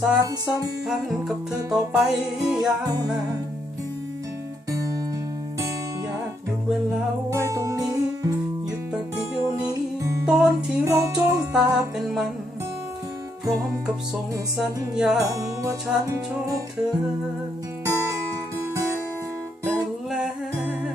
สารสัมพันธ์กับเธอต่อไปยาวนานอยากหยุดเวลาไว้ตรงนี้หยุดประเดี๋ยวนี้ ตอนที่เราจ้องตาเป็นมัน พร้อมกับส่งสัญญาณว่าฉันชอบเธอ แต่แล้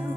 ว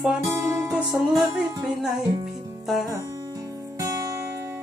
ฝันก็สลายไปในพริบตา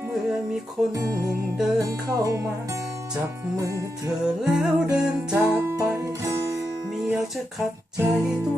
เมื่อมีคนหนึ่งเดินเข้ามา จับมือเธอแล้วเดินจากไป ไม่อยากจะขัดใจตัว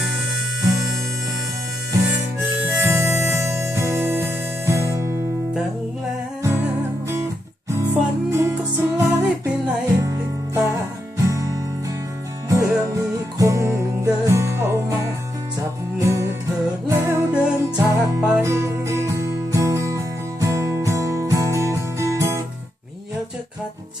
ใจ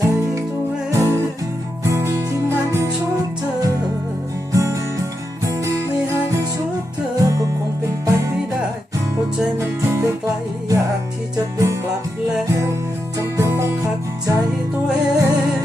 ตัวเองที่มันชอบเธอ ไม่ให้ชอบเธอก็คงเป็นไปไม่ได้เพราะใจมันคิดไปไกลอยากที่จะดึงกลับแล้วจำเป็นต้องขัดใจตัวเอง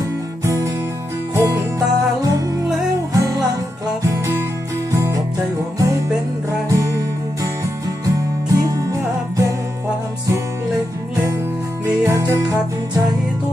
คมตาลงแล้วหันหลังกลับบอกใจว่าไม่เป็นไร คิดว่าเป็นความสุขเล็กๆไม่อยากจะขัดใจตัว